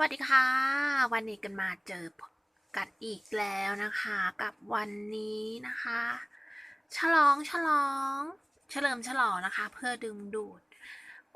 สวัสดีค่ะ วันนี้กันมาเจอกันอีกแล้วนะคะ กับวันนี้นะคะ ฉลองฉลอง เฉลิมฉลองนะคะ เพื่อดึงดูด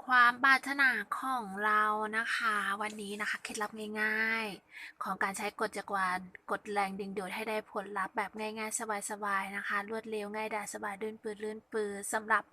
ความปรารถนาของเรานะคะ วันนี้นะคะเคล็ดลับง่ายๆ ของการใช้กฎจักรวาลกดแรงดึงดูดให้ได้ผลลัพธ์แบบง่ายๆ สบายๆนะคะ รวดเร็วง่ายดายสบายลื่นปืนลื่นปืนสำหรับ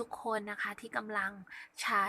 ทุกๆคนนะคะ ที่กำลังใช้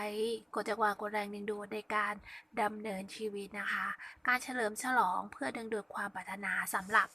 กฎจักรวาลกดแรงดึงดูดในการดำเนินชีวิตนะคะ การเฉลิมฉลองเพื่อดึงดูดความปรารถนาสำหรับ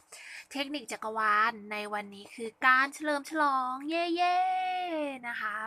เทคนิคจักรวาลในวันนี้คือการเฉลิมฉลองเย่ๆนะคะ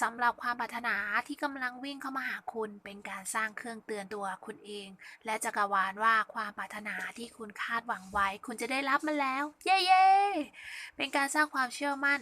สำหรับความปรารถนาที่กำลังวิ่งเข้ามาหาคุณ เป็นการสร้างเครื่องเตือนตัวคุณเอง และจักรวาลว่าความปรารถนาที่คุณคาดหวังไว้ คุณจะได้รับมันแล้ว เย่ๆเป็นการสร้างความเชื่อมั่น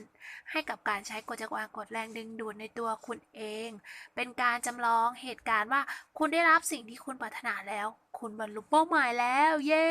ให้กับการใช้กฎจักรวาลกดแรงดึงดูดในตัวคุณเอง เป็นการจำลองเหตุการณ์ว่าคุณได้รับสิ่งที่คุณปรารถนาแล้ว คุณบรรลุเป้าหมายแล้ว เย่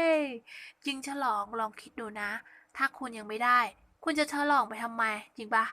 จึงฉลองลองคิดดูนะ ถ้าคุณยังไม่ได้ คุณจะฉลองไปทำไม จริงปะ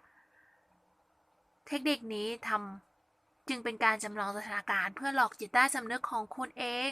เทคนิคนี้ทำจึงเป็นการจำลองสถานการณ์เพื่อหลอกจิตใต้สำนึกของคุณเอง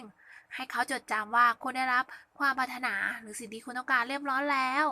ให้เขาจดจำว่าคุณได้รับความปรารถนาหรือสิ่งที่คุณต้องการเรียบร้อยแล้ว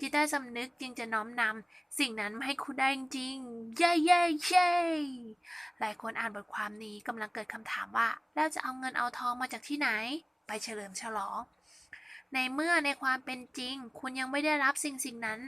จิตใต้สำนึกจึงจะน้อมนำสิ่งนั้นมาให้คุณได้จริงเย้เย้เย้หลายคนอ่านบทความนี้กำลังเกิดคำถามว่า แล้วจะเอาเงินเอาทองมาจากที่ไหน ไปเฉลิมฉลอง ในเมื่อในความเป็นจริง คุณยังไม่ได้รับสิ่งสิ่งนั้น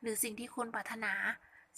หรือสิ่งที่คุณปรารถนา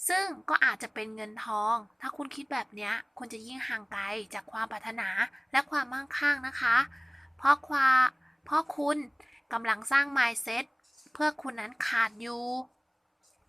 ซึ่งก็อาจจะเป็นเงินทอง ถ้าคุณคิดแบบนี้คุณจะยิ่งห่างไกลจากความปรารถนาและความมั่งคั่งนะคะ เพราะความเพราะคุณกำลังสร้าง mindset เพื่อคุณนั้นขาดอยู่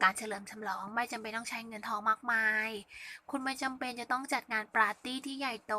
การเฉลิมฉลองไม่จำเป็นต้องใช้เงินทองมากมาย คุณไม่จำเป็นจะต้องจัดงานปาร์ตี้ที่ใหญ่โต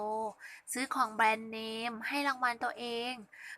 ซื้อของแบรนด์เนม ให้รางวัลตัวเอง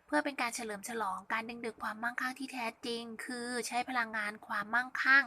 เพื่อเป็นการเฉลิมฉลองการดึงดูดความมั่งคั่งที่แท้จริง คือใช้พลังงานความมั่งคั่ง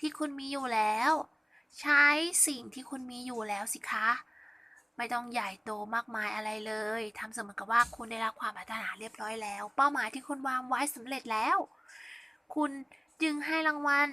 ที่คุณมีอยู่แล้ว ใช้สิ่งที่คุณมีอยู่แล้วสิคะไม่ต้องใหญ่โตมากมายอะไรเลย ทำเสมือนกับว่าคุณได้รับความปรารถนาเรียบร้อยแล้ว เป้าหมายที่คุณวางไว้สำเร็จแล้ว คุณจึงให้รางวัล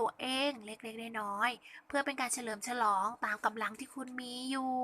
ตัวเองเล็กๆน้อยๆเพื่อเป็นการเฉลิมฉลองตามกำลังที่คุณมีอยู่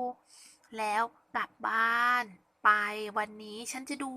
แล้วกลับบ้านไปวันนี้ฉันจะดู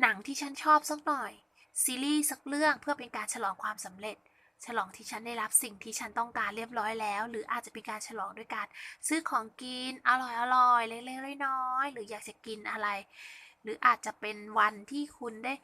หนังที่ฉันชอบสักหน่อย ซีรีส์สักเรื่องเพื่อเป็นการฉลองความสำเร็จ ฉลองที่ฉันได้รับสิ่งที่ฉันต้องการเรียบร้อยแล้ว หรืออาจจะเป็นการฉลองด้วยการซื้อของกินอร่อยอร่อยๆเล็กๆน้อยๆหรืออยากจะกินอะไร หรืออาจจะเป็นวันที่คุณได้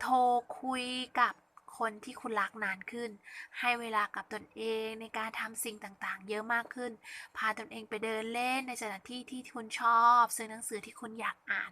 โทรคุยกับ คนที่คุณรักนานขึ้น ให้เวลากับตนเองในการทำสิ่งต่างๆ เยอะมากขึ้น พาตนเองไปเดินเล่นในสถานที่ที่คุณชอบ ซื้อหนังสือที่คุณอยากอ่าน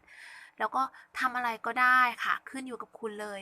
แล้วก็ทำอะไรก็ได้ค่ะ ขึ้นอยู่กับคุณเลย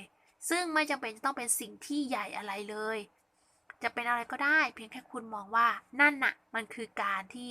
ซึ่งไม่จำเป็นจะต้องเป็นสิ่งที่ใหญ่อะไรเลย จะเป็นอะไรก็ได้ เพียงแค่คุณมองว่านั่นน่ะ มันคือการที่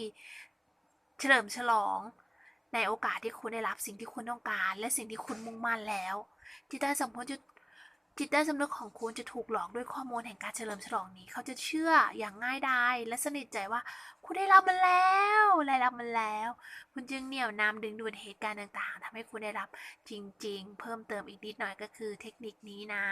เฉลิมฉลองในโอกาสที่คุณได้รับสิ่งที่คุณต้องการ และสิ่งที่คุณมุ่งมั่นแล้วจิตใต้สำนึกจะ จิตใต้สำนึกของคุณจะถูกหลอกด้วยข้อมูลแห่งการเฉลิมฉลองนี้ เขาจะเชื่ออย่างง่ายดายและสนิทใจว่า คุณได้รับมันแล้วได้รับมันแล้ว คุณจึงเหนี่ยวนำดึงดูดเหตุการณ์ต่างๆทำให้คุณได้รับจริง ๆ เพิ่มเติมอีกนิดหน่อยก็คือเทคนิคนี้นะ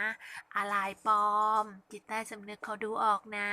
อะไรปลอม จิตใต้สำนึกเขาดูออกนะ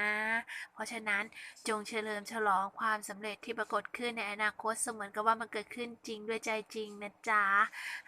เพราะฉะนั้นจงเฉลิมฉลองความสำเร็จที่ปรากฏขึ้นในอนาคตเสมือนกับว่ามันเกิดขึ้นจริงด้วยใจจริงนะจ๊ะ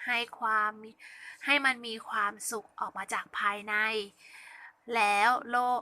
ให้ความให้มันมีความสุขออกมาจากภายใน แล้วโลก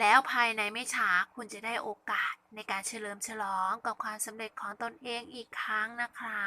แล้วภายในไม่ช้าคุณจะได้โอกาสในการเฉลิมฉลองกับความสำเร็จของตนเองอีกครั้งนะคะ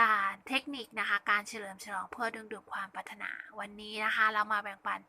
การเทคนิคนะคะการเฉลิมฉลองเพื่อดึงดูดความปรารถนาวันนี้นะคะ เรามาแบ่งปัน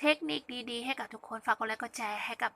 เทคนิคดีๆ ให้กับทุกคนฝากกดไลค์กดแชร์ให้กับ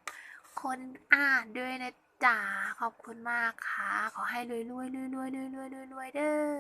คนอ่านด้วยนะจ๊ะขอบคุณมากค่ะ ขอให้รวยๆรวยๆรวยๆรวยๆรวยๆเด้อ